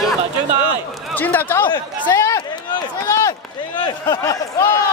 Chuyên bài, chuyên bài Chuyên đầu cháu Xe. Xe lên. Xe lên